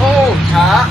ô sợ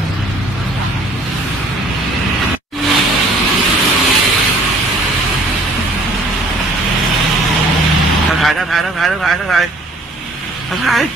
thằng hai thằng hai thằng hai thằng hai thằng hai thằng hai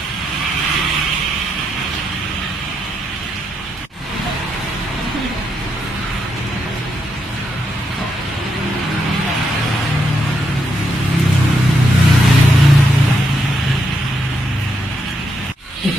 ทาย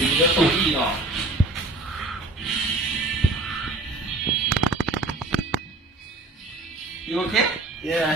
ทักทายทักทาย You okay? Yeah.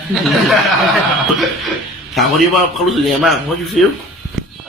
ถามคนนี้ว่าเขารู้สึกยังไงบ้าง What you feel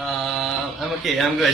uh, I'm okay. I'm good.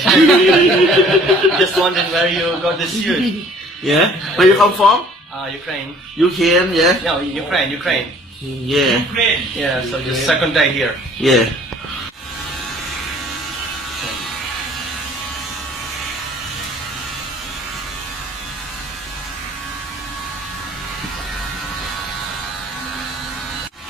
Just wondering where you got this suit. Yeah Where you come from Uh, Ukraine. Ukraine Yeah No, Ukraine. Ukraine. Yeah. Ukraine. Yeah, so the second day here. Yeah.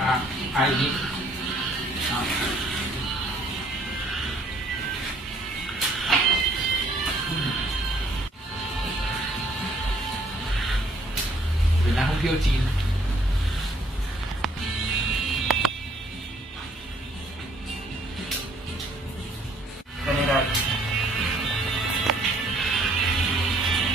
I, I, I, 票战。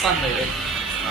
散了嘞。啊，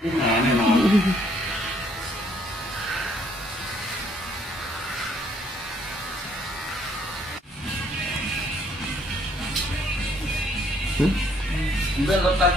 你哪里哪？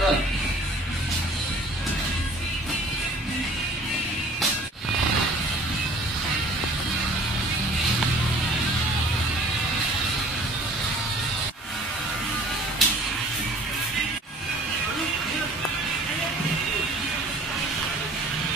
อน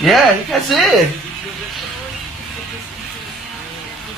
Yeah you can see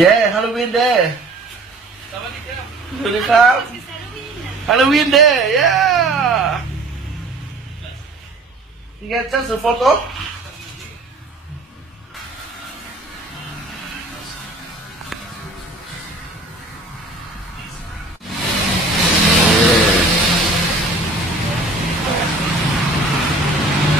Yeah Halloween day สวัสดีครับ Halloween day yeah. You get just a photo